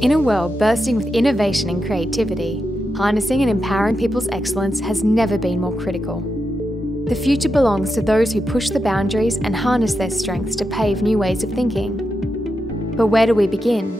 In a world bursting with innovation and creativity, harnessing and empowering people's excellence has never been more critical. The future belongs to those who push the boundaries and harness their strengths to pave new ways of thinking. But where do we begin?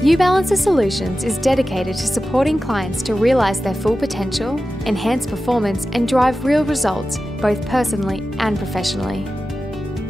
UBalancer Solutions is dedicated to supporting clients to realise their full potential, enhance performance, and drive real results both personally and professionally.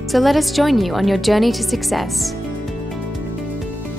So let us join you on your journey to success.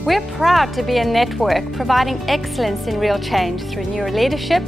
We're proud to be a network providing excellence in real change through neuro leadership,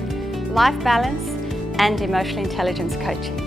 life balance, and emotional intelligence coaching.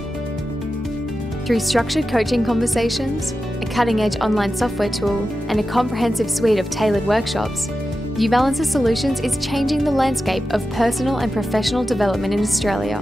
Through structured coaching conversations, a cutting edge online software tool, and a comprehensive suite of tailored workshops, UBalancer Solutions is changing the landscape of personal and professional development in Australia.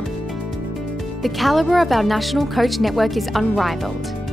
The calibre of our national coach network is unrivaled.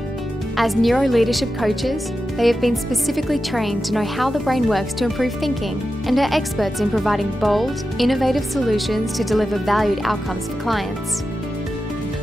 As neuro leadership coaches, they have been specifically trained to know how the brain works to improve thinking and are experts in providing bold, innovative solutions to deliver valued outcomes for clients.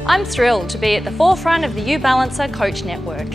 I'm thrilled to be at the forefront of the UBalancer Coach Network.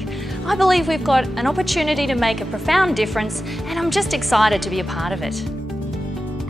I believe we've got an opportunity to make a profound difference and I'm just excited to be a part of it.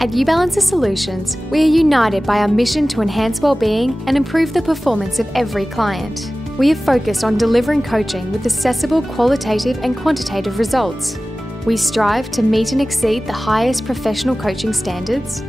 At UBalancer Solutions, we are united by our mission to enhance well-being and improve the performance of every client. We are focused on delivering coaching with accessible qualitative and quantitative results. We strive to meet and exceed the highest professional coaching standards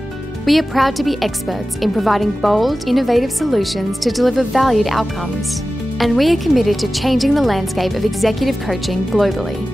we are proud to be experts in providing bold, innovative solutions to deliver valued outcomes. And we are committed to changing the landscape of executive coaching globally.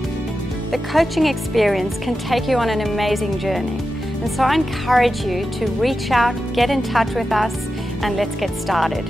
The coaching experience can take you on an amazing journey. And so I encourage you to reach out, get in touch with us, and let's get started.